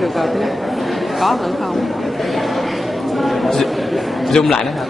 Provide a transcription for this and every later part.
được rồi tiếp có nữa không? Zoom lại nữa hả?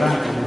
Franco.